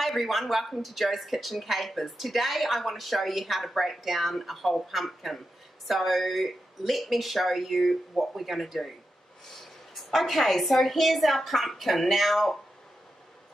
Hi everyone, welcome to Joe's Kitchen Capers. Today I want to show you how to break down a whole pumpkin. So let me show you what we're going to do. Okay, so here's our pumpkin. Now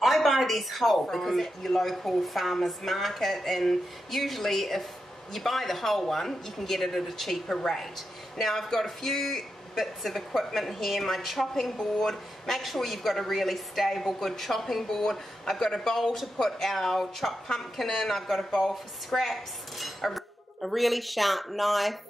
I buy these whole because at your local farmer's market and usually if you buy the whole one you can get it at a cheaper rate. Now I've got a few bits of equipment here, my chopping board. Make sure you've got a really stable, good chopping board. I've got a bowl to put our chopped pumpkin in. I've got a bowl for scraps, a, a really sharp knife,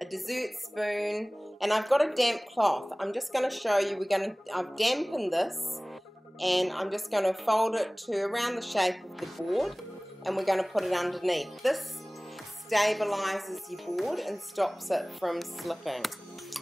a dessert spoon, and I've got a damp cloth. I'm just going to show you, we're going to, I've dampened this, and I'm just going to fold it to around the shape of the board, and we're going to put it underneath. This stabilizes your board and stops it from slipping.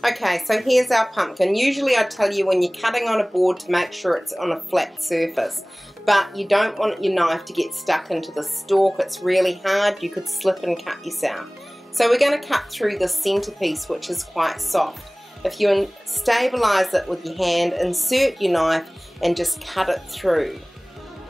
Okay, so here's our pumpkin. Usually I tell you when you're cutting on a board to make sure it's on a flat surface, but you don't want your knife to get stuck into the stalk. It's really hard. You could slip and cut yourself. So we're going to cut through the centerpiece, which is quite soft. If you stabilize it with your hand, insert your knife and just cut it through.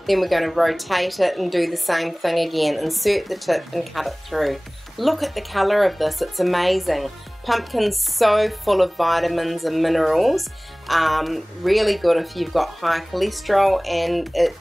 Then we're going to rotate it and do the same thing again. Insert the tip and cut it through. Look at the color of this. It's amazing. Pumpkin's so full of vitamins and minerals. Um, really good if you've got high cholesterol and it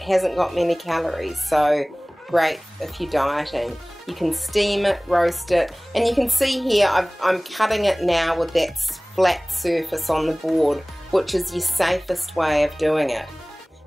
hasn't got many calories. So great if you're dieting. You can steam it, roast it, and you can see here i am cutting it now with that flat surface on the board, which is your safest way of doing it.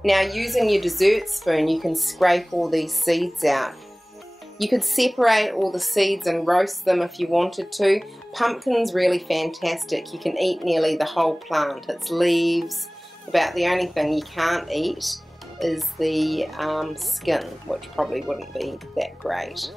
Now using your dessert spoon, you can scrape all these seeds out. You could separate all the seeds and roast them if you wanted to, Pumpkin's really fantastic. You can eat nearly the whole plant. Its leaves, about the only thing you can't eat is the um, skin, which probably wouldn't be that great.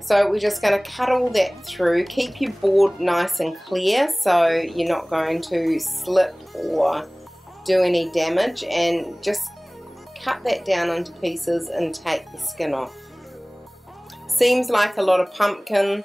So we're just going to cut all that through. Keep your board nice and clear so you're not going to slip or do any damage and just cut that down into pieces and take the skin off. Seems like a lot of pumpkin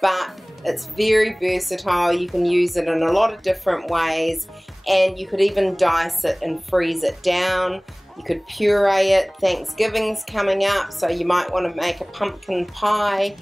but it's very versatile. You can use it in a lot of different ways and you could even dice it and freeze it down. You could puree it. Thanksgiving's coming up so you might want to make a pumpkin pie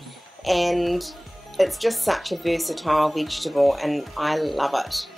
and it's just such a versatile vegetable and I love it.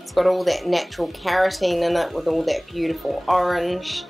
It's got all that natural carotene in it with all that beautiful orange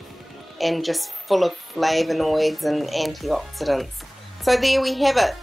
and just full of flavonoids and antioxidants. So there we have it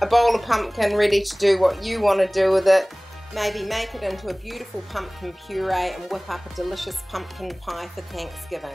a bowl of pumpkin ready to do what you want to do with it. Maybe make it into a beautiful pumpkin puree and whip up a delicious pumpkin pie for Thanksgiving.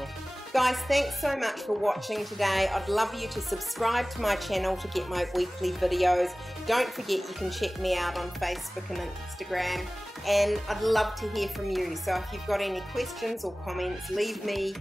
Guys, thanks so much for watching today. I'd love you to subscribe to my channel to get my weekly videos. Don't forget you can check me out on Facebook and Instagram. And I'd love to hear from you. So if you've got any questions or comments, leave me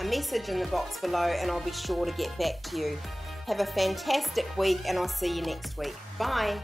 a message in the box below and I'll be sure to get back to you. Have a fantastic week and I'll see you next week. Bye.